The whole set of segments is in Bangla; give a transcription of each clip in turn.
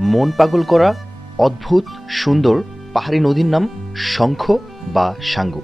মন পাগল করা, অদ্ভুত, সুন্দর, পাহাড়ি নদীর নাম শঙ্খ বা সাঙ্গু।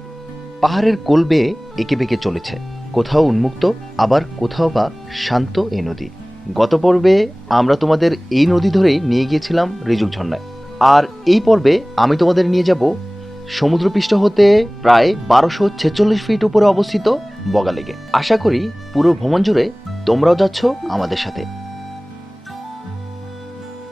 পাহাড়ের কোল বেয়ে এঁকে বেঁকে চলেছে, কোথাও উন্মুক্ত, আবার কোথাও বা শান্ত এই নদী। গত পর্বে আমরা তোমাদের এই নদী ধরেই নিয়ে গিয়েছিলাম রিজুক ঝর্ণায়। আর এই পর্বে আমি তোমাদের নিয়ে যাব সমুদ্রপৃষ্ঠ হতে প্রায় বারোশো ছেচল্লিশ ফিট উপরে অবস্থিত বগালেগে আশা করি পুরো ভ্রমণ জুড়ে তোমরাও যাচ্ছ আমাদের সাথে।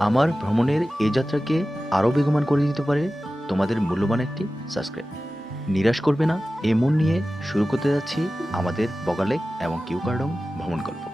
আমার ভ্রমণের এ যাত্রাকে আরও বেগমান করে দিতে পারে তোমাদের মূল্যবান একটি সাবস্ক্রাইব নিরাশ করবে না এমন মন নিয়ে শুরু করতে যাচ্ছি আমাদের বগালেক এবং কিউকার্ডং ভ্রমণ গল্প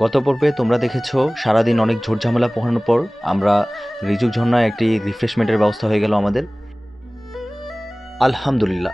গত পর্বে তোমরা দেখেছ, সারাদিন অনেক ঝোড়ঝামেলা পোহানোর পর আমরা রিজুক ঝর্ণায় একটি রিফ্রেশমেন্টের ব্যবস্থা হয়ে গেল আমাদের। আলহামদুলিল্লাহ,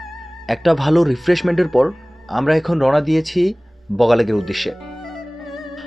একটা ভালো রিফ্রেশমেন্টের পর আমরা এখন রওনা দিয়েছি বগালেকের উদ্দেশ্যে।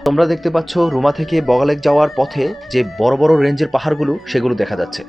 তোমরা দেখতে পাচ্ছ, রুমা থেকে বগালেক যাওয়ার পথে যে বড় বড় রেঞ্জের পাহাড়গুলো, সেগুলো দেখা যাচ্ছে।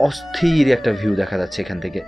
অস্থির একটা ভিউ দেখা যাচ্ছে এখান থেকে।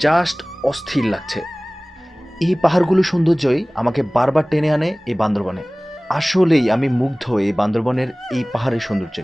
জাস্ট অস্থির লাগছে। এই পাহাড়গুলো সৌন্দর্যই আমাকে বারবার টেনে আনে এই বান্দরবনে। আসলেই আমি মুগ্ধ এই বান্দরবনের এই পাহাড়ের সৌন্দর্যে।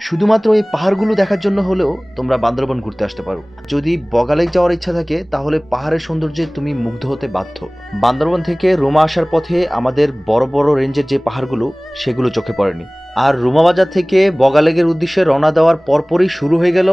শুধুমাত্র এই পাহাড়গুলো দেখার জন্য হলেও তোমরা বান্দরবন ঘুরতে আসতে পারো। যদি বগালেক যাওয়ার ইচ্ছা থাকে, তাহলে পাহাড়ের সৌন্দর্যে তুমি মুগ্ধ হতে বাধ্য। বান্দরবন থেকে রোমা আসার পথে আমাদের বড় বড় রেঞ্জের যে পাহাড়গুলো, সেগুলো চোখে পড়েনি। আর রুমা বাজার থেকে বগালেগের উদ্দেশ্যে রওনা দেওয়ার পরপরই শুরু হয়ে গেল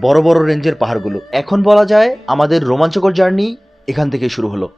বড় বড় রেঞ্জের পাহাড়গুলো। এখন বলা যায় আমাদের রোমাঞ্চকর জার্নি এখান থেকে শুরু হলো।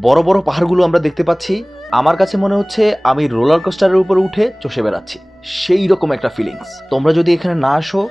বড় বড় পাহাড়গুলো আমরা দেখতে পাচ্ছি। আমার কাছে মনে হচ্ছে আমি রোলার কোস্টারের উপরে উঠে চষে বেড়াচ্ছি। সেই রকম একটা ফিলিংস তোমরা যদি এখানে না আসো,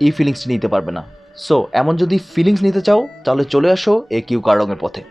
এই ফিলিংসটি নিতে পারবে না। সো এমন যদি ফিলিংস নিতে চাও, তাহলে চলে আসো এই কিউ কার্ডংয়ের পথে।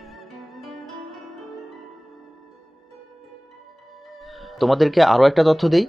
তোমাদেরকে আরও একটা তথ্য দেই।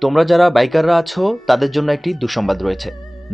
তোমরা যারা বাইকাররা আছো, তাদের জন্য একটি দুঃসংবাদ রয়েছে।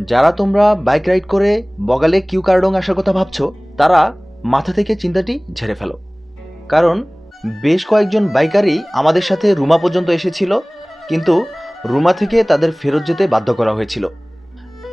যারা তোমরা বাইক রাইড করে বগালে কিউ কার্ডং আসার কথা ভাবছ, তারা মাথা থেকে চিন্তাটি ঝেড়ে ফেলো। কারণ বেশ কয়েকজন বাইকারই আমাদের সাথে রুমা পর্যন্ত এসেছিল, কিন্তু রুমা থেকে তাদের ফেরত যেতে বাধ্য করা হয়েছিল।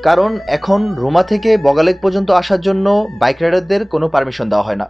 কারণ এখন রুমা থেকে বগালেক পর্যন্ত আসার জন্য বাইক রাইডারদের কোনো পারমিশন দেওয়া হয় না।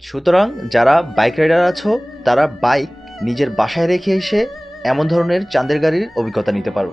সুতরাং যারা বাইক রাইডার আছো, তারা বাইক নিজের বাসায় রেখে এসে এমন ধরনের চাঁদের গাড়ির অভিজ্ঞতা নিতে পারো।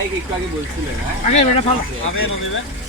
ভাইকে একটু আগে বলছিলেন হ্যাঁ? আগে বেটা ভালো।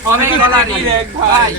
সবাই কলারই ভাই।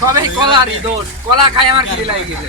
সবাই কলারই দোষ। কলা খাই আমার খিদে লাগে। গেছে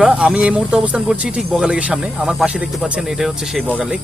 বন্ধুরা, আমি এই মুহূর্তে অবস্থান করছি ঠিক বগালেকের সামনে। আমার পাশে দেখতে পাচ্ছেন এটা হচ্ছে সেই বগালেক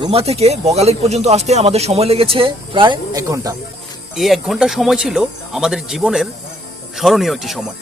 রুমা থেকে বগালেক পর্যন্ত আসতে আমাদের সময় লেগেছে প্রায় এক ঘণ্টা। এই এক ঘণ্টা সময় ছিল আমাদের জীবনের স্মরণীয় একটি সময়।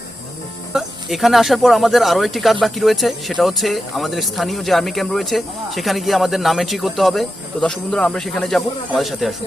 এখানে আসার পর আমাদের আরও একটি কাজ বাকি রয়েছে, সেটা হচ্ছে আমাদের স্থানীয় যে আর্মি ক্যাম্প রয়েছে, সেখানে গিয়ে আমাদের নাম এন্ট্রি করতে হবে। তো দর্শক বন্ধুরা, আমরা সেখানে যাব, আমাদের সাথে আসুন।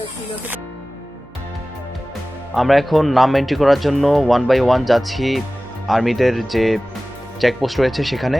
আমরা এখন নাম এন্ট্রি করার জন্য ওয়ান বাই ওয়ান যাচ্ছি আর্মিদের যে চেকপোস্ট রয়েছে সেখানে।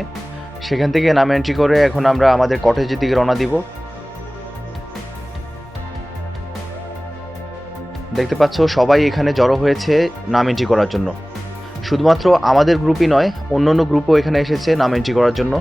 সেখান থেকে নাম এন্ট্রি করে এখন আমরা আমাদের কটেজের দিকে রওনা দিব। দেখতে পাচ্ছ, সবাই এখানে জড়ো হয়েছে নাম এন্ট্রি করার জন্য। শুধুমাত্র আমাদের গ্রুপই নয় অন্য অন্য গ্রুপও এখানে এসেছে নাম এন্ট্রি করার জন্য।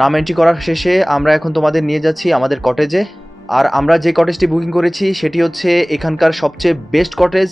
নাম এন্ট্রি করার শেষে আমরা এখন তোমাদের নিয়ে যাচ্ছি আমাদের কটেজে আর আমরা যে কটেজটি বুকিং করেছি, সেটি হচ্ছে এখানকার সবচেয়ে বেস্ট কটেজ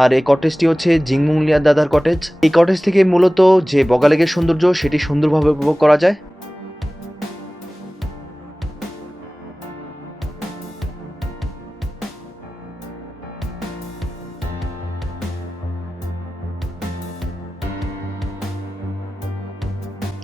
আর এই কটেজটি হচ্ছে জিংমুংলিয়া দাদার কটেজ এই কটেজ থেকে মূলত যে বগালেগের সৌন্দর্য, সেটি সুন্দরভাবে উপভোগ করা যায়।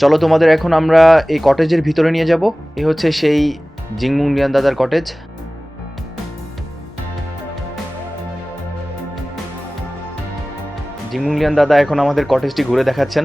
চলো তোমাদের এখন আমরা এই কটেজের ভিতরে নিয়ে যাব। এ হচ্ছে সেই জিংমুংলিয়ান দাদার কটেজ জিংমুংলিয়ান দাদা এখন আমাদের কটেজটি ঘুরে দেখাচ্ছেন।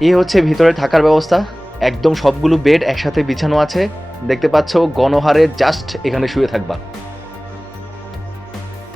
এ হচ্ছে ভিতরে থাকার ব্যবস্থা। একদম সবগুলো বেড একসাথে বিছানো আছে। দেখতে পাচ্ছ, গণহারে জাস্ট এখানে শুয়ে থাকবা।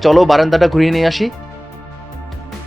চলো বারান্দাটা ঘুরিয়ে নিয়ে আসি।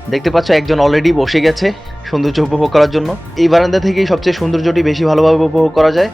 দেখতে পাচ্ছ, একজন অলরেডি বসে গেছে। সৌন্দর্য উপভোগ করার জন্য। এই বারান্দা থেকেই সবচেয়ে সৌন্দর্যটি বেশি ভালোভাবে উপভোগ করা যায়।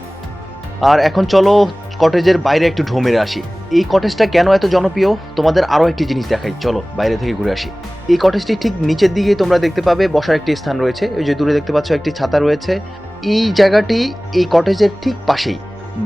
আর এখন চলো কটেজের বাইরে একটু ঢো মেরে আসি। এই কটেজটা কেন এত জনপ্রিয়? তোমাদের আরও একটি জিনিস দেখাই। চলো, বাইরে থেকে ঘুরে আসি। এই কটেজটি ঠিক নিচের দিকে তোমরা দেখতে পাবে, বসার একটি স্থান রয়েছে। ওই যে দূরে দেখতে পাচ্ছ একটি ছাতা রয়েছে। এই জায়গাটি এই কটেজের ঠিক পাশেই।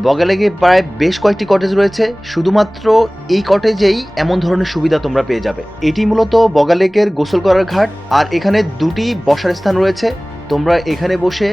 বগালেগে প্রায় বেশ কয়েকটি কটেজ রয়েছে। শুধুমাত্র এই কটেজেই এমন ধরনের সুবিধা তোমরা পেয়ে যাবে। এটি মূলত বগালেকের গোসল করার ঘাট আর এখানে দুটি বসার স্থান রয়েছে। তোমরা এখানে বসে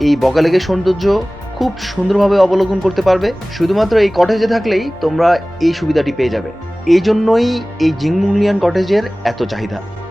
এই বগালেকের সৌন্দর্য খুব সুন্দরভাবে অবলোকন করতে পারবে। শুধুমাত্র এই কটেজে থাকলেই তোমরা এই সুবিধাটি পেয়ে যাবে। এই জন্যই এই জিংমুংলিয়ান কটেজের এত চাহিদা।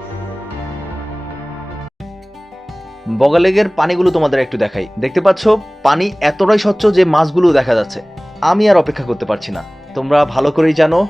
বগালেগের পানিগুলো তোমাদের একটু দেখাই। দেখতে পাচ্ছ, পানি এতটাই স্বচ্ছ যে মাছগুলো দেখা যাচ্ছে। আমি আর অপেক্ষা করতে পারছি না। তোমরা ভালো করেই জানো,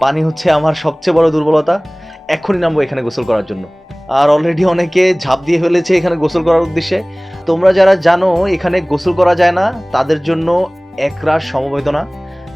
পানি হচ্ছে আমার সবচেয়ে বড় দুর্বলতা। এখনই নামবো এখানে গোসল করার জন্য। আর অলরেডি অনেকে ঝাঁপ দিয়ে ফেলেছে এখানে গোসল করার উদ্দেশ্যে। তোমরা যারা জানো, এখানে গোসল করা যায় না, তাদের জন্য একরাশ সমবেদনা।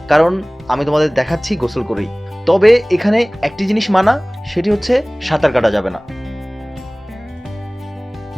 কারণ আমি তোমাদের দেখাচ্ছি, গোসল করেই। তবে এখানে একটি জিনিস মানা, সেটি হচ্ছে সাঁতার কাটা যাবে না।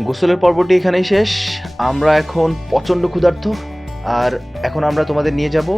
গোসলের পর্বটি এখানেই শেষ। আমরা এখন প্রচণ্ড ক্ষুধার্থ আর এখন আমরা তোমাদের নিয়ে যাব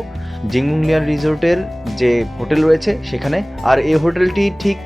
জিংমুংলিয়ান রিসোর্টের যে হোটেল রয়েছে সেখানে। আর এই হোটেলটি ঠিক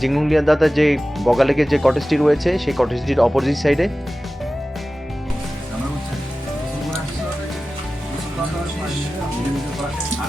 জিংমুংলিয়ান দাদা যে বগালেকের যে কটেজটি রয়েছে, সেই কটেজটির অপোজিট সাইডে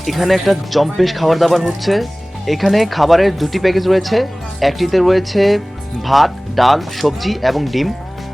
এখানে একটা জম্পেশ খাবার দাবার হচ্ছে। এখানে খাবারের দুটি প্যাকেজ রয়েছে। একটিতে রয়েছে ভাত, ডাল, সবজি এবং ডিম।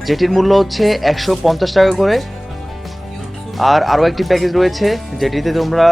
যেটির মূল্য হচ্ছে একশো পঞ্চাশ টাকা করে। আর আরও একটি প্যাকেজ রয়েছে, যেটিতে তোমরা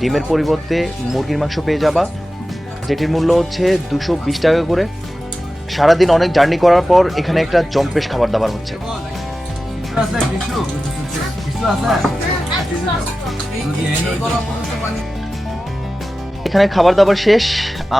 ডিমের পরিবর্তে মুরগির মাংস পেয়ে যাবা। যেটির মূল্য হচ্ছে দুশো বিশ টাকা করে। সারাদিন অনেক জার্নি করার পর এখানে একটা জম্পেশ খাবার দাবার হচ্ছে। এখানে খাবার দাবার শেষ।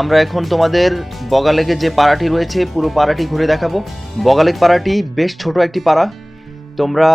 আমরা এখন তোমাদের বগালেকে যে পাড়াটি রয়েছে, পুরো পাড়াটি ঘুরে দেখাবো। বগালেক পাড়াটি বেশ ছোট একটি পাড়া। তোমরা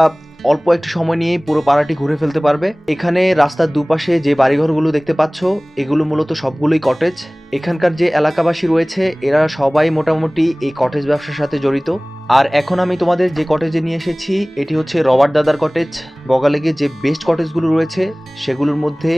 অল্প একটু সময় নিয়ে পুরো পাড়াটি ঘুরে ফেলতে পারবে। এখানে রাস্তার দুপাশে যে বাড়িঘরগুলো দেখতে পাচ্ছ, এগুলো মূলত সবগুলোই কটেজ এখানকার যে এলাকাবাসী রয়েছে, এরা সবাই মোটামুটি এই কটেজ ব্যবসার সাথে জড়িত। আর এখন আমি তোমাদের যে কটেজে নিয়ে এসেছি, এটি হচ্ছে রবার্ট দাদার কটেজ বগালেগে যে বেস্ট কটেজগুলো রয়েছে, সেগুলোর মধ্যে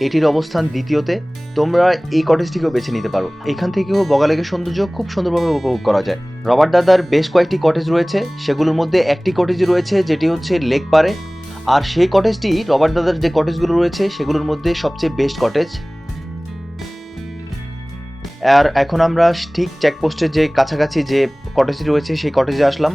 এটির অবস্থান দ্বিতীয়তে, তোমরা এই কটেজটিকেও বেছে নিতে পারো। এখান থেকেও বগালেকের সৌন্দর্য খুব সুন্দরভাবে উপভোগ করা যায়। রবার্ট দাদার বেশ কয়েকটি কটেজ রয়েছে। সেগুলোর মধ্যে একটি কটেজ রয়েছে, যেটি হচ্ছে লেক পারে আর সেই কটেজটি রবার্ট দাদার যে কটেজগুলো রয়েছে, সেগুলোর মধ্যে সবচেয়ে বেস্ট কটেজ আর এখন আমরা ঠিক চেকপোস্টের যে কাছাকাছি যে কটেজটি রয়েছে, সেই কটেজে আসলাম।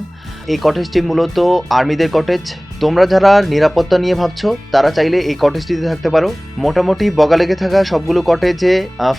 এই কটেজটি মূলত আর্মিদের কটেজ তোমরা যারা নিরাপত্তা নিয়ে ভাবছ, তারা চাইলে এই কটেজটিতে থাকতে পারো। মোটামুটি বগালেগে থাকা সবগুলো কটেজে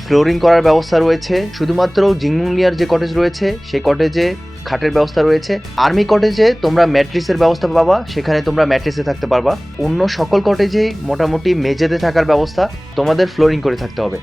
ফ্লোরিং করার ব্যবস্থা রয়েছে। শুধুমাত্র জিংমুলিয়ার যে কটেজ রয়েছে, সেই কটেজে খাটের ব্যবস্থা রয়েছে। আর্মি কটেজে তোমরা ম্যাট্রিসের ব্যবস্থা পাবা, সেখানে তোমরা ম্যাট্রিসে থাকতে পারবা। অন্য সকল কটেজেই মোটামুটি মেঝেতে থাকার ব্যবস্থা তোমাদের ফ্লোরিং করে থাকতে হবে।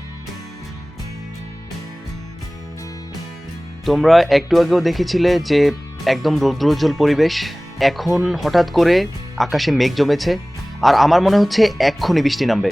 তোমরা একটু আগেও দেখেছিলে যে একদম রৌদ্রোজ্জ্বল পরিবেশ। এখন হঠাৎ করে আকাশে মেঘ জমেছে আর আমার মনে হচ্ছে এক্ষুনি বৃষ্টি নামবে।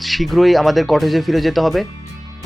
শীঘ্রই আমাদের কটেজে ফিরে যেতে হবে।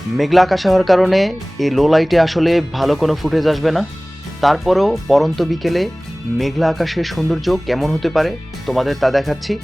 মেঘলা আকাশ হওয়ার কারণে এই লো লাইটে আসলে ভালো কোনো ফুটেজ আসবে না। তারপরেও পরন্ত বিকেলে মেঘলা আকাশের সৌন্দর্য কেমন হতে পারে তোমাদের তা দেখাচ্ছি।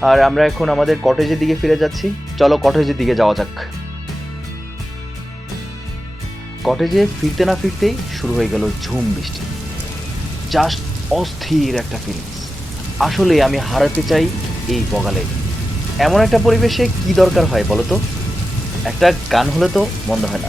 আর আমরা এখন আমাদের কটেজের দিকে ফিরে যাচ্ছি। চলো কটেজের দিকে যাওয়া যাক। কটেজে ফিরতে না ফিরতেই শুরু হয়ে গেল ঝুম বৃষ্টি। জাস্ট অস্থির একটা ফিলিংস আসলে আমি হারাতে চাই এই বগালে। এমন একটা পরিবেশে কি দরকার হয় বলো তো? একটা গান হলে তো মন্দ হয় না।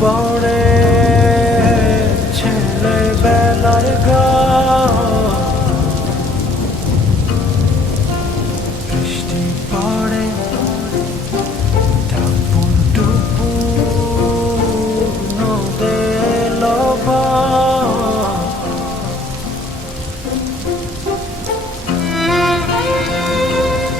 পড়ে ছেলেবেলার গান।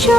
এসো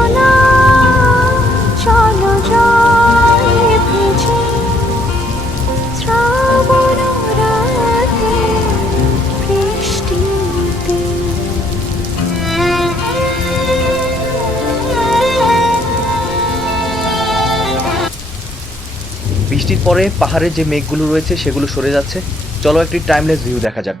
পরে পাহাড়ে যে মেঘগুলো রয়েছে সেগুলো সরে যাচ্ছে। চলো একটি টাইমলেস ভিউ দেখা যাক।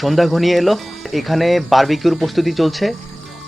সন্ধ্যা ঘনিয়ে এলো, এখানে বার্বিকিউর প্রস্তুতি চলছে।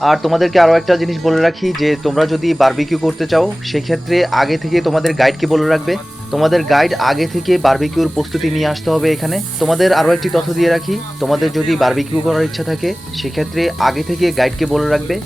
আর তোমাদেরকে আরও একটা জিনিস বলে রাখি যে, তোমরা যদি বার্বিকিউ করতে চাও, সেক্ষেত্রে আগে থেকে তোমাদের গাইডকে বলে রাখবে। তোমাদের গাইড আগে থেকে বারবিকিউর প্রস্তুতি নিয়ে আসতে হবে এখানে। তোমাদের আরও একটি তথ্য দিয়ে রাখি, তোমাদের যদি বারবিকিউ করার ইচ্ছা থাকে, সেক্ষেত্রে আগে থেকে গাইডকে বলে রাখবে।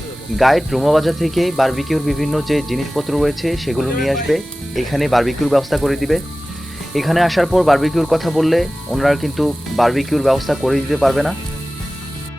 গাইড রোমা বাজার থেকে বারবিকিউর বিভিন্ন যে জিনিসপত্র রয়েছে, সেগুলো নিয়ে আসবে। এখানে বারবিকিউর ব্যবস্থা করে দিবে। এখানে আসার পর বারবিকিউর কথা বললে ওনারা কিন্তু বারবিকিউর ব্যবস্থা করে দিতে পারবে না।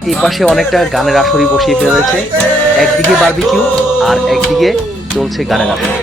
এই পাশে অনেকটা গানের আসরই বসিয়ে ফেলেছে। একদিকে বারবিকিউ আর একদিকে চলছে গানের আসর।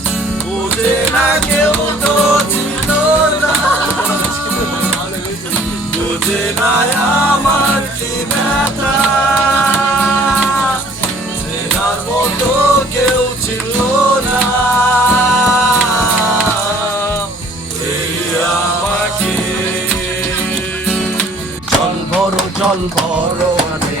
জল পরোয়ানে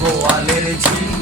গোয়ালের ঝিল।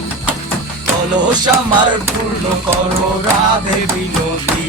কলস আমার পূর্ণ করো রাধে বিনোদী।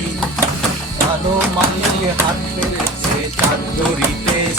কালো মালিক হাত পেরেছে চাঁদ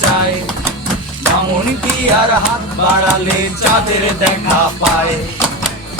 যায়। মামন কি আর হাত বাড়ালে চাঁদের দেখা পায়।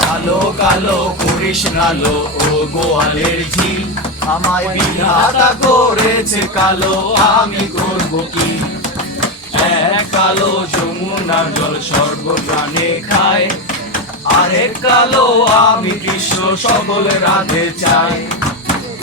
কালো কালো করিস নালো ও গোয়ালের ঝিল। আমায় বিধাতা করেছে কালো, আমি করব কি? কালো যমুনার জল সর্বপ্রাণে খায়। আরেক কালো আমি কৃষ্ণ সকল রাধে চাই।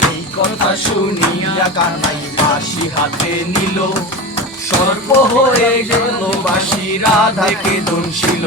এই কথা শুনিয়া কানাই বাসি হাতে নিল। সর্প হয়ে গেল বাসি রাধাকে দংশিল।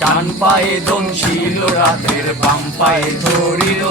ডান পায়ে দংশিল রাধের বাম পায়ে ধরিল।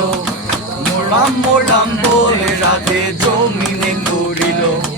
মোড়াম মোড়াম বলে রাধে জমিনে না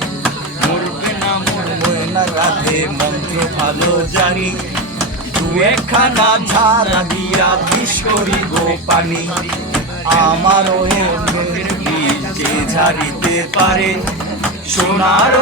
রাধে মন্ত্র ভালো জানি। দু একখানা ঝাড়া দিয়া বিষ পানি যে ঝাড়িতে পারে, সোনার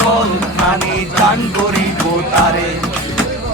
জল খানি দান করিব তারে।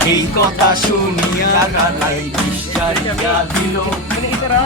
এই কথা শুনিয়া দিল।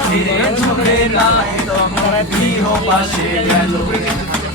ধীরে নাই তখন গৃহবাসে গেল।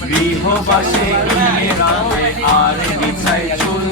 গৃহবাসে আর বিছাই চুল।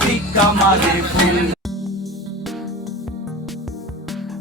ফিক্কা মারে ফুল।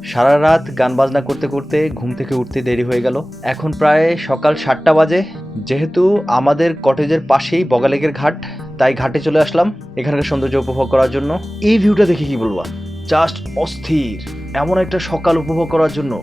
সারা রাত গান বাজনা করতে করতে ঘুম থেকে উঠতে দেরি হয়ে গেল। এখন প্রায় সকাল সাতটা বাজে। যেহেতু আমাদের কটেজের পাশেই বগালেকের ঘাট, তাই ঘাটে চলে আসলাম এখানকার সৌন্দর্য উপভোগ করার জন্য। এই ভিউটা দেখে কি বলবা? জাস্ট অস্থির। এমন একটা সকাল উপভোগ করার জন্য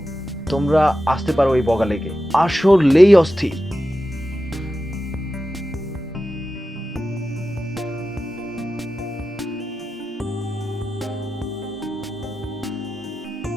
তোমরা আসতে পারো এই বগা বগালেকে আসলেই অস্থির।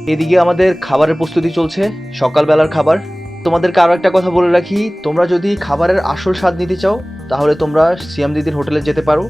এদিকে আমাদের খাবারের প্রস্তুতি চলছে, সকালবেলার খাবার। তোমাদেরকে আরও একটা কথা বলে রাখি, তোমরা যদি খাবারের আসল স্বাদ নিতে চাও, তাহলে তোমরা সিয়াম দিদির হোটেলে যেতে পারো।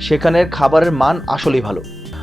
সেখানের খাবারের মান আসলেই ভালো।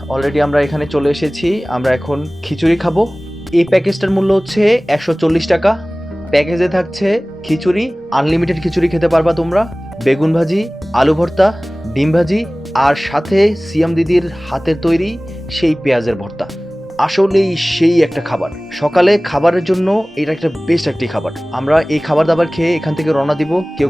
অলরেডি আমরা এখানে চলে এসেছি, আমরা এখন খিচুড়ি খাব। এই প্যাকেজটার মূল্য হচ্ছে একশো চল্লিশ টাকা। প্যাকেজে থাকছে খিচুড়ি আনলিমিটেড খিচুড়ি খেতে পারবা তোমরা। বেগুন ভাজি, আলু ভর্তা, ডিম ভাজি, আর সাথে সিয়াম দিদির হাতের তৈরি সেই পেঁয়াজের ভর্তা। আসলেই সেই একটা খাবার। সকালে খাবারের জন্য এটা একটা বেস্ট একটি খাবার। আমরা এই খাবার দাবার খেয়ে এখান থেকে রওনা দিব কেউ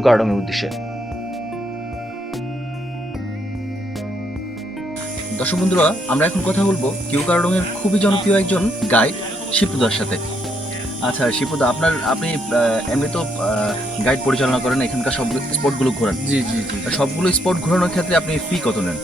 গার্ডেনের উদ্দেশ্যে। দর্শক বন্ধুরা, আমরা এখন কথা বলব কিউ কারডং-এর খুবই জনপ্রিয় একজন গাইড শিপুদার সাথে। আচ্ছা শিপুদা আপনার আপনি এমনি তো গাইড পরিচালনা করেন এখানকার সব স্পটগুলো ঘোরান। জি জি জি। সবগুলো স্পট ঘোরানোর ক্ষেত্রে আপনি ফি কত নেন?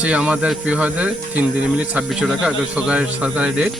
যে আমাদের ফি হয়ে তিন দিনে মিলে ছাব্বিশশো টাকা এটা সরকারি সরকারি রেট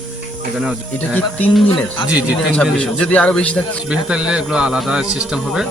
এখানে এটা কি তিন দিনের? জি, জি, তিন ছাব্বিশশো। যদি আরও বেশি থাকে? বেশি তাহলে এগুলো আলাদা সিস্টেম হবে।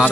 আর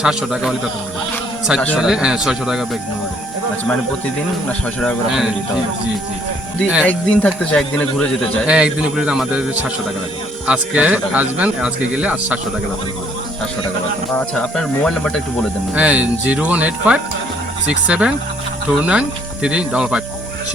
সাতশো টাকা হলে বেতন হবে 700 হলে। হ্যাঁ ছয়শো টাকা বেতন হবে। আচ্ছা মানে প্রতিদিন না ছয়শো টাকা করে হ্যাঁ আপনাকে দিতে জি হবে জি জি। যদি হ্যাঁ। একদিন থাকতে চায় একদিনে ঘুরে যেতে চায়? হ্যাঁ একদিন ঘুরে আমাদের সাতশো টাকা লাগে। আজকে আসবেন আজকে গেলে আজ সাতশো টাকা হবে চারশো টাকা বেতন। আচ্ছা আপনার মোবাইল নাম্বারটা একটু বলে দেন। হ্যাঁ zero one eight five six seven two nine three double five.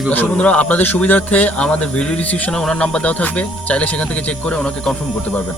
দর্শক বন্ধুরা আপনাদের সুবিধার্থে আমাদের ভিডিও ডিসক্রিপশনে ওনার নাম্বার দেওয়া থাকবে। চাইলে সেখান থেকে চেক করে ওনাকে কনফার্ম করতে পারবেন।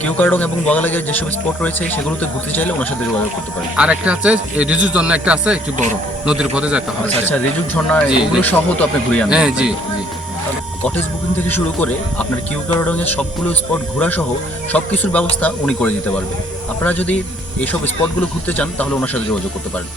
কিউ কার্ডং এবং বগালেগের যেসব স্পট রয়েছে সেগুলোতে ঘুরতে চাইলে ওনার সাথে যোগাযোগ করতে পারেন। আর একটা আছে এই রিজুর জন্য একটা আছে একটু বড় নদীর পথে যেতে হবে। আচ্ছা আচ্ছা রিজুক ঝর্ণা। এগুলো সহ তো আপনি ঘুরিয়ে আনবেন। হ্যাঁ জি জি। কটেজ বুকিং থেকে শুরু করে আপনার কিউ কার্ডং এর সবগুলো স্পট ঘোরা সহ সব কিছুর ব্যবস্থা উনি করে দিতে পারবে আপনারা যদি এইসব স্পটগুলো ঘুরতে চান তাহলে ওনার সাথে যোগাযোগ করতে পারেন।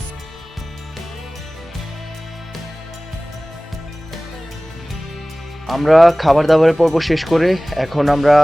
আমরা খাবার দাবারের পর্ব শেষ করে এখন আমরা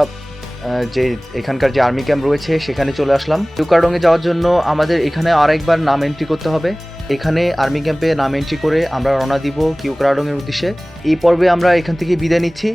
যে এখানকার যে আর্মি ক্যাম্প রয়েছে, সেখানে চলে আসলাম। টুকারডংয়ে যাওয়ার জন্য আমাদের এখানে আরেকবার নাম এন্ট্রি করতে হবে। এখানে আর্মি ক্যাম্পে নাম এন্ট্রি করে আমরা রওনা দিব কিউকারাডংয়ের উদ্দেশ্যে। এই পর্বে আমরা এখান থেকে বিদায় নিচ্ছি।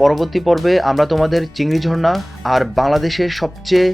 পরবর্তী পর্বে আমরা তোমাদের চিংড়ি ঝর্ণা আর বাংলাদেশের সবচেয়ে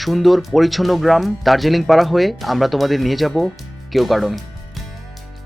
সুন্দর পরিচ্ছন্ন গ্রাম দার্জিলিং পাড়া হয়ে আমরা তোমাদের নিয়ে যাব কিউকারডং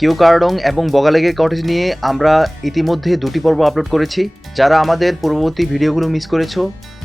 কিউ কার্ডং এবং বগালেগের কটেজ নিয়ে আমরা ইতিমধ্যে দুটি পর্ব আপলোড করেছি। যারা আমাদের পূর্ববর্তী ভিডিওগুলো মিস করেছ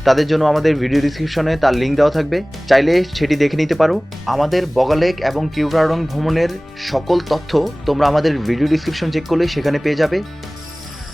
তাদের জন্য আমাদের ভিডিও ডিসক্রিপশনে তার লিঙ্ক দেওয়া থাকবে। চাইলে সেটি দেখে নিতে পারো। আমাদের বগালেক এবং কিউ কার্ডং ভ্রমণের সকল তথ্য তোমরা আমাদের ভিডিও ডিসক্রিপশন চেক করলে সেখানে পেয়ে যাবে।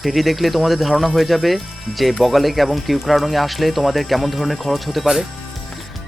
সেটি দেখলে তোমাদের ধারণা হয়ে যাবে যে বগালেক এবং কিউ কার্ডংয়ে আসলে তোমাদের কেমন ধরনের খরচ হতে পারে।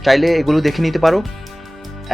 চাইলে এগুলো দেখে নিতে পারো।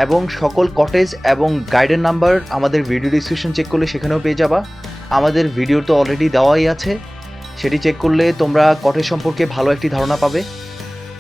এবং সকল কটেজ এবং গাইডের নাম্বার আমাদের ভিডিও ডিসক্রিপশন চেক করলে সেখানেও পেয়ে যাবা। আমাদের ভিডিও তো অলরেডি দেওয়াই আছে। সেটি চেক করলে তোমরা কটেজ সম্পর্কে ভালো একটি ধারণা পাবে।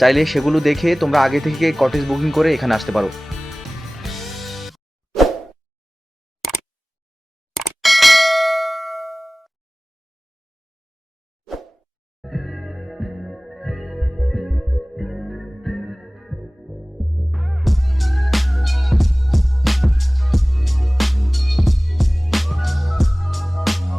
চাইলে সেগুলো দেখে তোমরা আগে থেকে কটেজ বুকিং করে এখানে আসতে পারো।